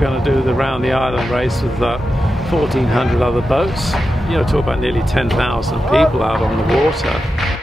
we're going to do the round the island race with uh, 1,400 other boats. You know, talk about nearly 10,000 people out on the water.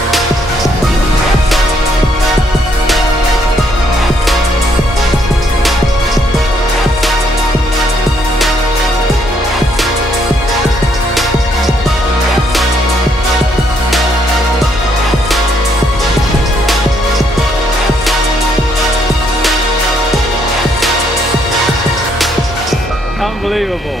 Unbelievable.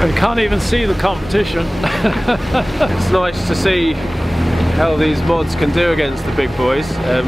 And can't even see the competition. it's nice to see how these mods can do against the big boys. Um,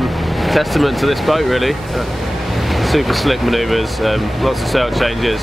testament to this boat really. Uh, super slick manoeuvres, um, lots of sail changes,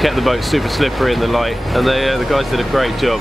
kept the boat super slippery in the light and they, uh, the guys did a great job.